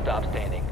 Stop standing.